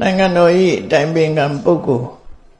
နိုင်ငံတော်၏အတိုင်ပင်ခံပုဂ္ဂိုလ်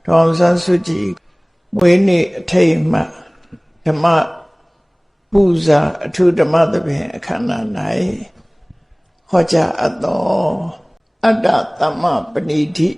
ဒေါအောင်ဆန်းစုကြည်မွေးနေ့အထိမ်းအမှတ်ဓမ္မပူဇာအထုဓမ္မသဘင်အခမ်းအနား၌ဟောကြားအပ်သောအတ္တသမ္မပဏိတိ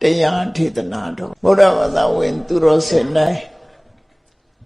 တရားထေသနာတော်ဘုရားဘာသာဝင် သူတော်စင်တိုင်း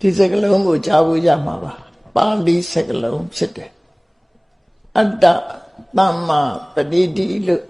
ဒီစကလုံးကိုကြားဖို့ရမှာပါပါဠိစကလုံးဖြစ်တယ်အတ္တသမ္မပဏိတိလို့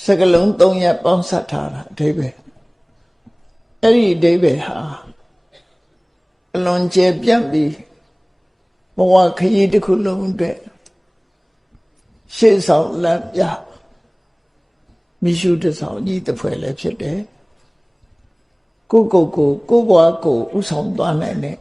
စကလုံး၃ရက်ပေါင်းစပ်ထားတာအဓိပ္ပာယ်အဲ့ဒီအဓိပ္ပာယ်ဟာအလွန်ကျယ်ပြန့်ပြီးဘဝခရီးတစ်ခုလုံးအတွက်ရှေ့ဆောင်လမ်းပြမိရှုတဆောင်ကြီးတစ်ဖွဲ့လည်းဖြစ်တယ်ကိုကိုကိုကိုဘွားကိုဥဆောင်သွားနိုင်တဲ့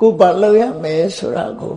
ကိုပါလို့ရမယ်ဆိုတာကို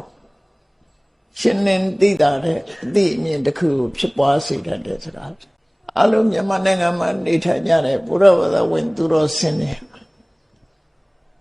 ရှင်းလင်းသိတာတဲ့အသိအမြင်တစ်ခုကိုဖြစ်ပွားစေတတ်တဲ့စကား အလုံးမြန်မာနိုင်ငံမှာနေထိုင်ကြတဲ့ဘုရားဘာသာဝင်သူတော်စင်တွေ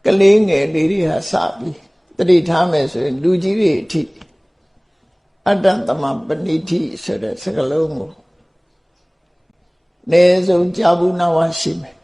ကလေးငယ်လေးတွေဟာစပြီးတတိထားမယ်ဆိုရင်လူကြီးတွေအထိအတ္တသမပဏိတိဆိုတဲ့စကားလုံးကိုနေဆုံးကြာဘူးနာဝရှိမယ်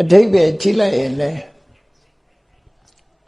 အတိတ်ပဲကြည့်လိုက်ရင်လည်း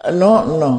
အလွန်အလွန်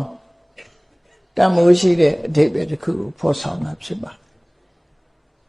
တမိုးရှိတဲ့အတိတ်ပဲတစ်ခုကိုဖော်ဆောင်တာဖြစ်ပါ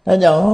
ဒါကြောင့်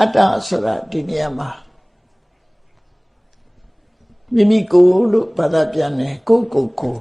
အတ္တဆိုတာဒီနေရာမှာမိမိကိုယ်လို့ဘာသာပြန်တယ်ကိုကိုကို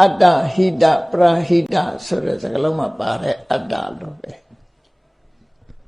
အတ္တဟိတပရာဟိတဆိုတဲ့စကားလုံးမှာပါတဲ့အတ္တလို့ပဲ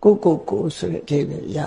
ကိုကိုကိုဆိုတဲ့အဓိပ္ပာယ်ရ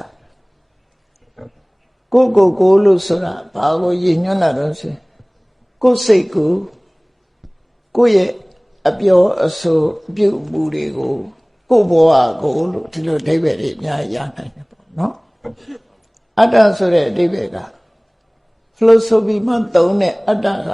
ကိုကိုကိုလို့ဆိုတာဘာကိုရည်ညွှန်းတာတော့ဆိုကိုစိတ်ကိုကိုရဲ့အပြောအဆိုအပြုအမူတွေကို ကိုဘဝကိုလို့ဒီလိုအဓိပ္ပာယ်တွေအများကြီးရနိုင်တယ်ပေါ့နော်အတ္တဆိုတဲ့အဓိပ္ပာယ်က philosophy မှာသုံးတဲ့အတ္တက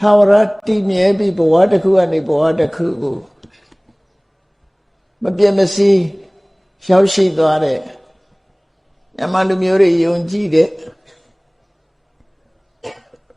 သာဝရတည်မြဲပြီးဘဝတစ်ခုကနေဘဝတစ်ခုကိုမပြတ်မစည်းရောက်ရှိသွားတဲ့မြန်မာလူမျိုးတွေယုံကြည်တဲ့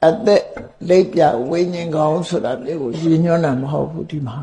အသက်လက်ပြဝိညာဉ်ကောင်းဆိုတာမျိုးကိုရည်ညွှန်းတာမဟုတ်ဘူးဒီမှာ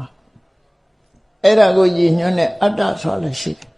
အဲ့ဒါကိုရည်ညွှန်းတဲ့အတ္တဆိုတာလည်းရှိတယ်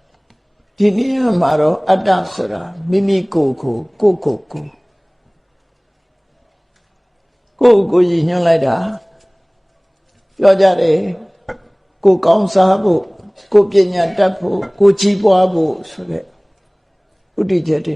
ဒီနေရာမှာတော့အတ္တဆိုတာမိမိကိုယ်ကိုကိုယ်ကိုကိုကိုယ်ကိုရည်ညွှန်းလိုက်တာပြောကြတယ်ကိုကောင်းစားဖို့ကိုပညာတတ်ဖို့ကိုကြီးပွားဖို့ဆိုတဲ့ဥတည်ချက်တွေ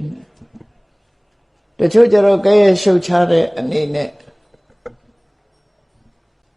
တချို့ကျတော့ကဲရဲ့ရှုပ်ချတဲ့အနေနဲ့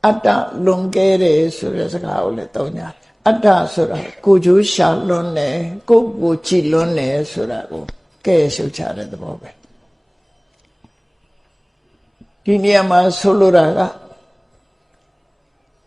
အတ္တလွန်ကဲတယ်ဆိုတဲ့စကားကိုလည်းသုံးကြတယ်အတ္တဆိုတာကိုကျိုးရှာလွန်တယ်ကိုကိုကြည်လွန်တယ်ဆိုတာကိုကဲရဲ့ရှုပ်ချတဲ့သဘောပဲဒီနေရာမှာဆိုလိုတာက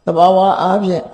သဘာဝအားဖြင့်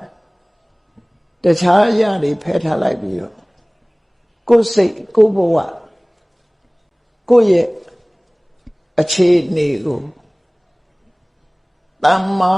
တခြားအရာတွေဖယ်ထားလိုက်ပြီးတော့ကိုယ်စိတ်ကိုယ်ဘဝကိုယ့်ရဲ့အခြေအနေကို တမ္မာ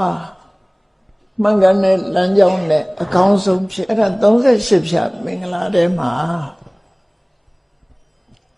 မင်္ဂနဲ့လမ်းကြောင်းနဲ့အကောင်းဆုံးဖြစ်အဲ့ဒါ38ဖြတ်မင်္ဂလာထဲမှာ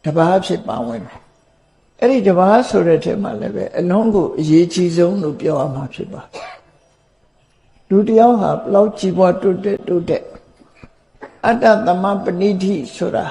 တပါးဖြစ်ပါဝင်တယ်အဲ့ဒီတပါးဆိုတဲ့ထဲမှာလည်းပဲအလုံးကိုအရေးကြီးဆုံးလို့ပြောရမှာဖြစ်ပါလူတယောက်ဟာဘလောက်ကြည်ပွားတိုးတက်တိုးတက်အတ္တသမပဏိတိဆိုတာ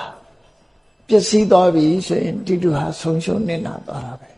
ပျက်စီးသွားပြီဆိုရင်ဒီလူဟာဆုံးရှုံးနေတာသွားတာပဲ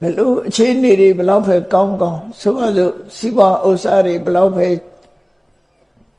ဘယ်လိုအခြေအနေတွေဘလောက်ပဲကောင်းကောင်းဆိုပါစို့စီးပွားဥစ္စာတွေဘလောက်ပဲ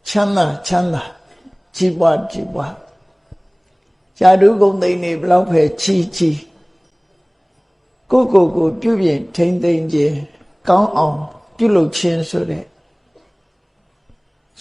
ချမ်းသာချမ်းသာကြီးပွားကြီးပွားဇာတုဂုံသိမ့်တွေဘလောက်ပဲချီချီကိုကိုကိုပြုပြင်ထိမ့်သိမ့်ခြင်းကောင်းအောင်ပြုလုပ်ခြင်းဆိုတဲ့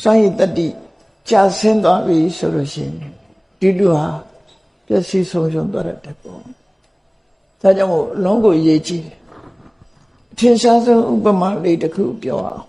စွန့်ရည်တတိကြာဆင်းသွားပြီဆိုလို့ရှိရင်ဒီလူဟာပျက်စီးဆုံးရှုံးသွားတဲ့ပုံ ဒါကြောင့်မို့လုံးကိုရေးကြည့်တယ်ထင်ရှားဆုံးဥပမာလေးတစ်ခုပြောအောင်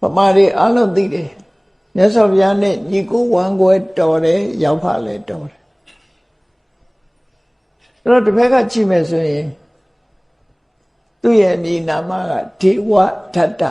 ပမာတွေအလုံးသိတယ်မြတ်စွာဘုရားနဲ့ညီကိုဝမ်းကွဲတော်တယ်ရောက်ဖလဲတော်တယ်အဲ့တော့တစ်ဖက်ကကြည့်မယ်ဆိုရင်သူ့ရဲ့အမည်နာမကဒေဝထတ္တ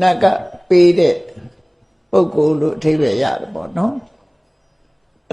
နတ်ကပေးတဲ့ပုဂ္ဂိုလ်လို့အထိပ္ပယ်ရတယ်ပေါ့နော်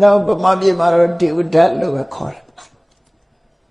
အဲ့တော့ဗမာပြည်မှာတော့ဒေဝဒတ်လို့ပဲခေါ်တယ်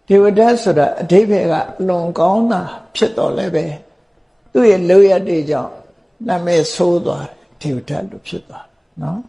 ဒေဝဒတ်ဆိုတာအဓိပ္ပာယ်ကအလွန်ကောင်းတာဖြစ်တော်လဲပဲသူ့ရဲ့လောရတဲ့ကြောင့်နာမည်ဆိုးသွားတယ်ဒေဝဒတ်လို့ဖြစ်သွားနော်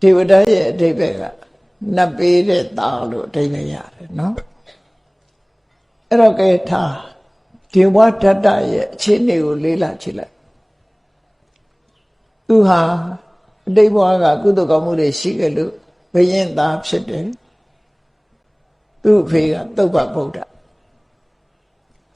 ဒေဝဒတ်ရဲ့အဓိပ္ပာယ်ကနတ်ပေးတဲ့သားလို့အဓိပ္ပာယ်ရတယ်နော်အဲ့တော့ကဲထားဒေဝဒတ္တရဲ့အခြေအနေကိုလေးလာကြည့်လိုက်သူဟာအတိတ်ဘဝကကုသိုလ်ကောင်းမှုတွေရှိခဲ့လို့ ဘယင်သားဖြစ်တယ်သူ့အဖေကသုတ်ပဗုဒ္ဓ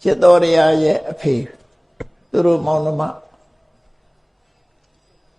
จิตတော်ရရဲ့အဖေသူတို့မောင်နှမ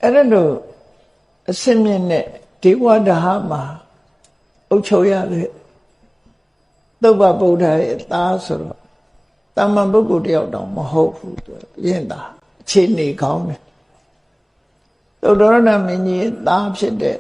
အဲ့ဒါလို့အစင်းမြင့်နဲ့ဒေဝဒဟမှာအုပ်ချုပ်ရတဲ့သုတ်ပဗုဒ္ဓရဲ့သားဆိုတော့တာမန်ပုဂ္ဂိုလ်တယောက်တော့မဟုတ်ဘူးသူယင့်တာအခြေအနေကောင်းတယ်သုတ္တရဏမင်းကြီးသားဖြစ်တဲ့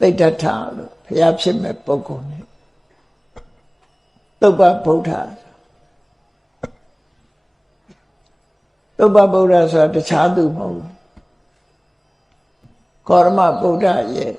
သိတ္တထလို့ဘုရားဖြစ်မဲ့ပုဂ္ဂိုလ် ਨੇ သုပ္ပဗုဒ္ဓသုပ္ပဗုဒ္ဓဆိုတာတခြားသူမဟုတ်ဘူးကောရမဗုဒ္ဓရဲ့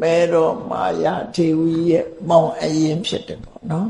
မဲတော်မာယာထေဝီရဲ့မောင်အရင်ဖြစ်တယ်ပေါ့နော်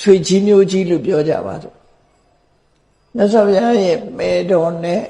ဆွေကြီးမျိုးကြီးလို့ပြောကြပါစို့မြတ်စွာဘုရားရဲ့မဲတော်နဲ့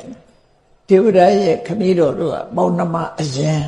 ဒေဝရရဲ့ခမည်းတော်တို့ကမောင်နှမအရင်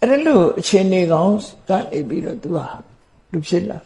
အဲ့ဒါလို့အခြေအနေကောင်းကနေပြီးတော့သူဟာလူဖြစ်လာ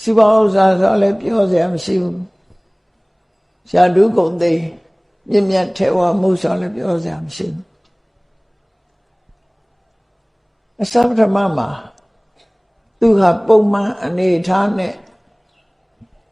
စီပါဥစ္စာဆိုလည်းပြောစရာမရှိဘူးရှာဒုကုံသိမြင့်မြတ်ထေဝမှုဆိုလည်းပြောစရာမရှိဘူးအစပထမမှာသူဟာပုံမှန်အနေထားနဲ့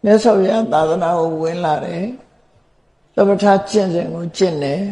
မြတ်စွာဘုရားသာသနာကိုဝင်လာတယ်သမထကျင့်စဉ်ကိုကျင့်တယ်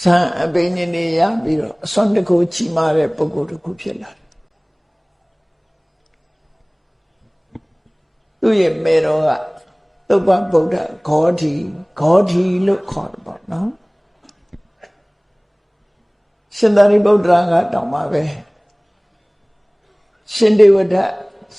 ဇံအပိနေနေရပြီးတော့အစွမ်းတကူချီမာတဲ့ပုဂ္ဂိုလ်တစ်ခုဖြစ်လာတယ်သူ့ရဲ့မေတော်ကသုပ္ပဗုဒ္ဓဂေါဒီဂေါဒီလို့ခေါ်တယ်ပေါ့နော်ရှင်သာရိပုတ္တရာကတောင်းပါပဲရှင်ဒေဝဒ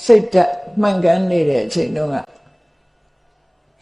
စိတ်ဓာတ်မှန်ကန်နေတဲ့အချိန်တုန်းက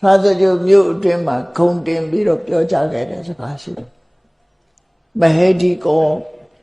သာသကြမြို့အတွင်းမှာဂုံတင်ပြီးတော့ပြောကြခဲ့တဲ့စကားရှိတယ် မဟေဒီကော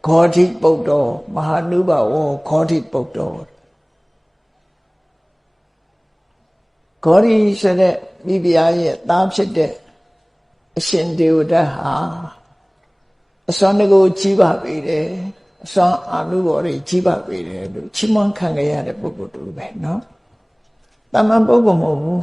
ဂေါတိပုတ်တော်မဟာနုဘဝဂေါတိပုတ်တော်ဂေါတိဆိုတဲ့မိဖုရားရဲ့သားဖြစ်တဲ့အရှင်ဒေဝဒတ်ဟာအစွမ်းတကူကြီးပါပေတယ်အစွမ်းအာနုဘော်တွေကြီးပါပေတယ်လို့ချီးမွမ်းခံရတဲ့ပုဂ္ဂိုလ်တူပဲเนาะတမန်ပုဂ္ဂိုလ်မဟုတ်ဘူး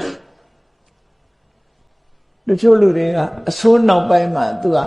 တချို့လူတွေကအဆိုးနောက်ပိုင်းမှာသူက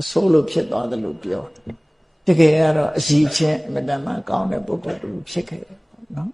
အဆိုးလို့ဖြစ်သွားတယ်လို့ပြောတကယ်ကတော့အစီချင်းအမတမကောင်းတဲ့ပုဂ္ဂိုလ်တူဖြစ်ခဲ့တယ်နော်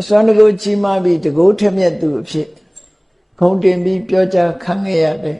အစွမ်းတကူကြီးမားပြီးတကူထက်မြက်သူအဖြစ်ခုံတင်ပြီးပြောကြားခံခဲ့ရတဲ့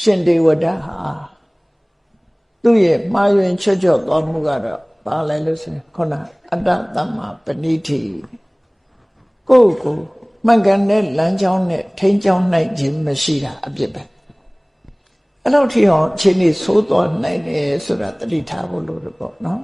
ရှင်ဒေဝဒဟာသူ့ရဲ့မှားယွင်းချွတ်ချော့သွားမှုကတော့ပါလဲလို့ဆိုရင်ခုနအတ္တသမ္မာပဏိတိကိုယ့်ကိုမှန်ကန်တဲ့လမ်းကြောင်းနဲ့ထိန်းကျောင်းနိုင်ခြင်းမရှိတာအပြစ်ပဲ အဲ့လောက်ထိအောင်အချိန်ကြီးသိုးသွားနိုင်တယ်ဆိုတာတတိထားဖို့လိုတယ်ပေါ့နော်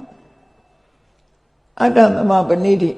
အတ္တသမပဏိတိ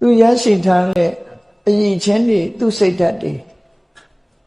သူရရှိထားတဲ့အည်ချင်းတွေသူ့စိတ်ဓာတ်တွေ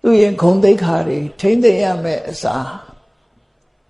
သူ့ရဲ့ဂုံသိက္ခာတွေထိမ့်သိရမယ်အစား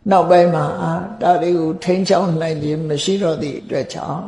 နောက်ပိုင်းမှာဒါတွေကိုထိန်းချောင်းနိုင်ခြင်းမရှိတော့သည့်အတွက်ကြောင့်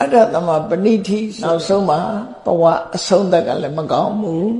အတ္တသမပဏိတိနောက်ဆုံးမှာဘဝအဆုံးသက်ကလည်းမကောင်းဘူး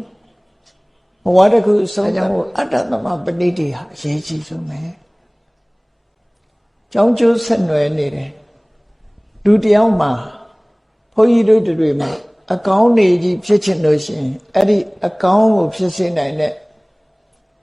ဘဝတစ်ခုအဆုံးကြောင့်အတ္တသမပဏိတိဟာအရေးကြီးဆုံးပဲကြောင်းကျိုးဆက်နွယ်နေတယ်လူတယောက်မှာဘုန်းကြီးတို့တွေမှာအကောင်းနေကြီးဖြစ်ချင်လို့ရှိရင်အဲ့ဒီအကောင်းကိုဖြစ်စေနိုင်တဲ့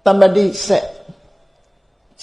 တမတိဆက်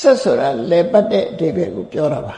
ဆက်ဆိုတာလေပတ်တဲ့အဓိပ္ပာယ်ကိုပြောတာပါ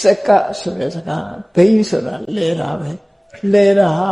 စက်ကဆိုတဲ့စကားဘိန်းဆိုတာလဲတာပဲလဲတာဟာ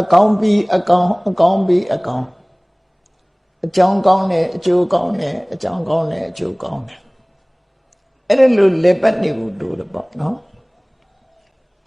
အကောင်းပြီးအကောင်းအကောင်းပြီးအကောင်းအကြောင်းကောင်းတယ်အကျိုးကောင်းတယ်အကြောင်းကောင်းတယ်အကျိုးကောင်းတယ်အဲ့ဒါလိုလက်ပတ်နေဘူးတို့တော့ပေါ့နော်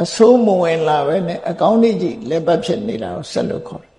အဆိုးမဝင်လာပဲနဲ့အကောင်းကြီးကြီးလက်ပတ်ဖြစ်နေတာကိုဆက်လို့ခေါ်တယ်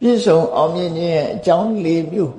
ပြည့်စုံအောင်မြင်ခြင်းရဲ့အကြောင်း၄မျိုး